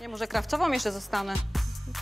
Nie, może krawcową jeszcze zostanę.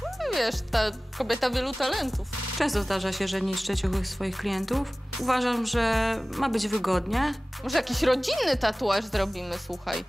No wiesz, ta kobieta wielu talentów. Często zdarza się, że niszczę ciuchy swoich klientów. Uważam, że ma być wygodnie. Może jakiś rodzinny tatuaż zrobimy, słuchaj.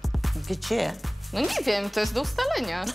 Gdzie? No nie wiem, to jest do ustalenia.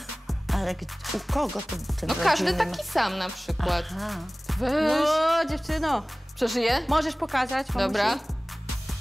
Ale u kogo to ten No każdy rodzinny ma- taki sam na przykład. Aha. Weź. No, dziewczyno, Przeżyje? możesz pokazać mamusi? Dobra.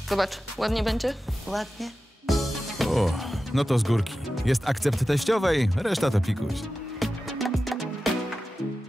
Zobacz, ładnie będzie? Ładnie. O, no to z górki. Jest akcept teściowej, reszta to pikuś.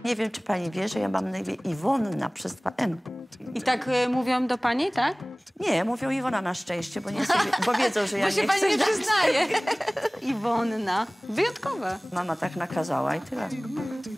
Nie wiem, czy pani wie, że ja mam na imię Iwonna przez dwa N. I tak y, mówią do pani, tak? Nie, mówią Iwona na szczęście, bo, nie sobie, bo wiedzą, że ja Bo się nie pani chcę. nie przyznaje. Iwonna. Wyjątkowe. Mama tak nakazała i tyle.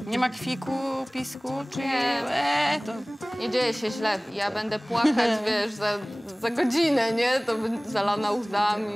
Nie ma kwiku, pisku, czy... Nie. E, to... Nie dzieje się źle. Ja będę płakać, wiesz, za, za godzinę, nie? To będę zalana łzami.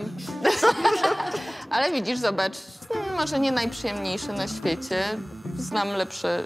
Ale widzisz, zobacz, może nie najprzyjemniejsze na świecie. Znam lepsze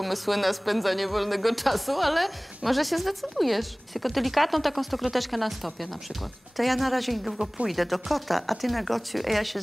pomysły na spędzanie wolnego czasu, ale może się zdecydujesz. Tylko delikatną taką stokroteczkę na stopie na przykład. To ja na razie niedługo pójdę do kota, a ty negocjuj, a ja się,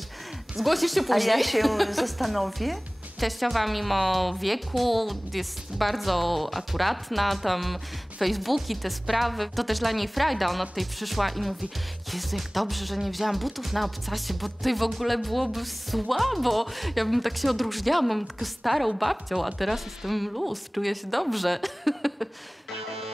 Zgłosisz się a później. ja się zastanowię. Teściowa mimo wieku jest bardzo akuratna, tam Facebooki, te sprawy. To też dla niej frajda. Ona tutaj przyszła i mówi, Jezu, jak dobrze, że nie wzięłam butów na obcasie, bo tutaj w ogóle byłoby słabo. Ja bym tak się odróżniała, mam tylko starą babcią, a teraz jestem luz, czuję się dobrze.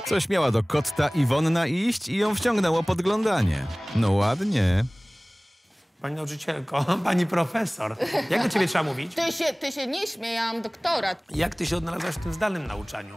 Coś miała do kotta Iwonna iść i ją wciągnęło podglądanie. No ładnie. Pani nauczycielko, pani profesor, jak do ciebie trzeba mówić? Ty się, ty się nie śmiej, ja mam doktorat. Jak ty się odnalazłaś w tym zdalnym nauczaniu?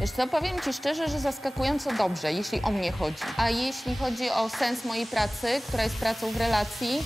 Wiesz co, powiem ci szczerze, że zaskakująco dobrze, jeśli o mnie chodzi. A jeśli chodzi o sens mojej pracy, która jest pracą w relacji,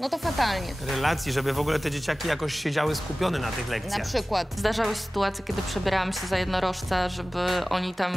no to fatalnie. Relacji, żeby w ogóle te dzieciaki jakoś siedziały skupione na tych Na lekcjach. przykład. Zdarzały się sytuacje, kiedy przebierałam się za jednorożca, żeby oni tam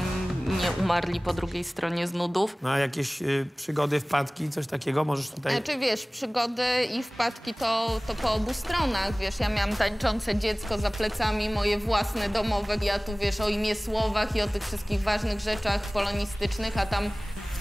nie umarli po drugiej stronie z nudów. No a jakieś y, przygody, wpadki, coś takiego możesz tutaj... Znaczy wiesz, przygody i wpadki to, to po obu stronach, wiesz, ja miałam tańczące dziecko za plecami, moje własne domowe, ja tu wiesz o imię słowach i o tych wszystkich ważnych rzeczach polonistycznych, a tam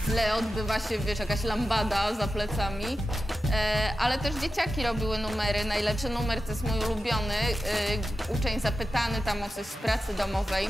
w tle odbywa się, wiesz, jakaś lambada za plecami. E, ale też dzieciaki robiły numery, najlepszy numer to jest mój ulubiony, e, uczeń zapytany tam o coś z pracy domowej.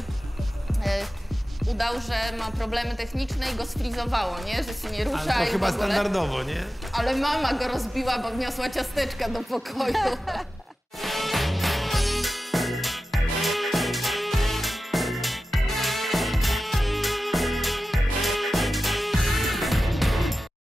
E, udał, że ma problemy techniczne i go sfrizowało, nie? Że się nie rusza Ale i to chyba w ogóle. standardowo, nie? Ale mama go rozbiła, bo wniosła ciasteczka do pokoju.